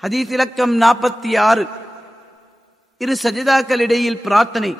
ஹதீஸ் இலக்கம் நாற்பத்தி ஆறு இரு சஜிதாக்களிடையில் பிரார்த்தனை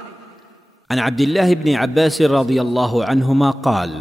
عن عبد الله بن عباس رضي الله عنهما قال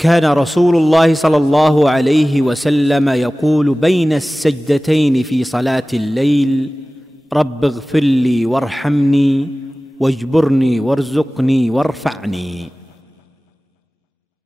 كان رسول الله صلى الله عليه وسلم يقول بين السجدتين في صلاه الليل رب اغفر لي وارحمني واجبرني وارزقني وارفعني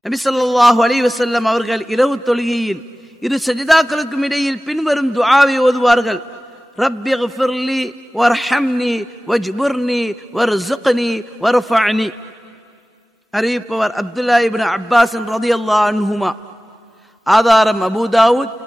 நபி ஸல்லல்லாஹு அலைஹி வஸல்லம் அவர்கள் இரவு தொழுகையில் இரு சஜிதாக்களுக்கும் இடையில் பின்வரும் துஆவை ஓதுவார்கள். ரப்பி ஃபிர்லி வர்ஹம்னி வஜ்புர்னி வர்சுக்னி வர்ஃபஅனி. அறிவிப்பவர் அப்துல்லா இபின் அப்பாஸ் ரலியல்லாஹு அன்ஹுமா. ஆதாரம் அபூ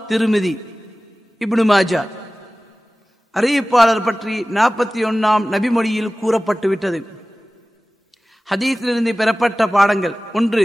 திருமிதி இப்னு மாஜா. அறிவிப்பாளர் பற்றி நாற்பத்தி ஒன்னாம் நபிமொழியில் கூறப்பட்டு விட்டது ஹதீஸிலிருந்து பெறப்பட்ட பாடங்கள். ஒன்று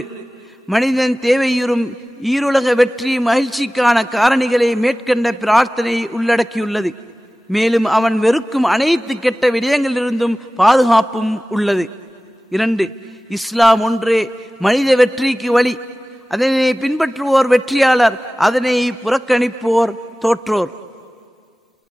மனிதன் தேவையுறும் ஈருலக வெற்றி மகிழ்ச்சிக்கான காரணிகளை மேற்கண்ட பிரார்த்தனை உள்ளடக்கியுள்ளது. மேலும் அவன் வெறுக்கும் அனைத்து கெட்ட விடயங்களிலிருந்தும் பாதுகாப்பும் உள்ளது. இரண்டு இஸ்லாம் ஒன்றே மனித வெற்றிக்கு வழி. அதனை பின்பற்றுவோர் வெற்றியாளர் அதனை புறக்கணிப்போர் தோற்றோர்.